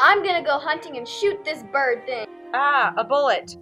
I'm gonna go hunting and shoot this bird thing. Ah, a bullet.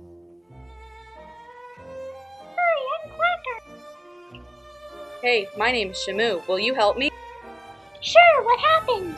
Hurry, I'm Quacker. Hey, my name's Shamu. Will you help me? Sure, what happened?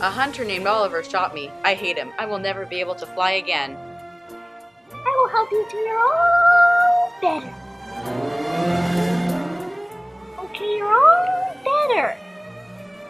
A hunter named Oliver shot me. I hate him. I will never be able to fly again. I will help you till you're all better. Okay, you're all better.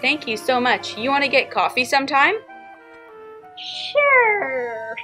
Thank you so much. You want to get coffee sometime? Sure.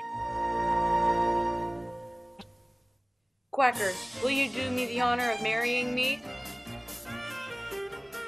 Quacker, will you do me the honor of marrying me?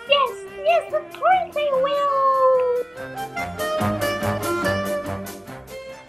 Yes, yes, of course I will.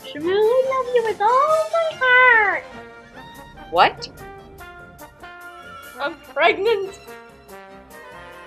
Shamu, I love you with all my heart. What? I'm pregnant.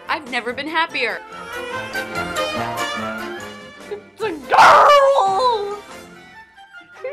I've never been happier.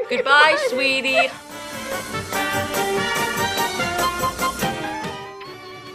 Goodbye, sweetie.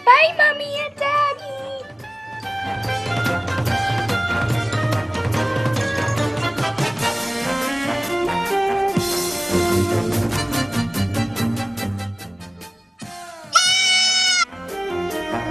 Bye, Mommy and Daddy.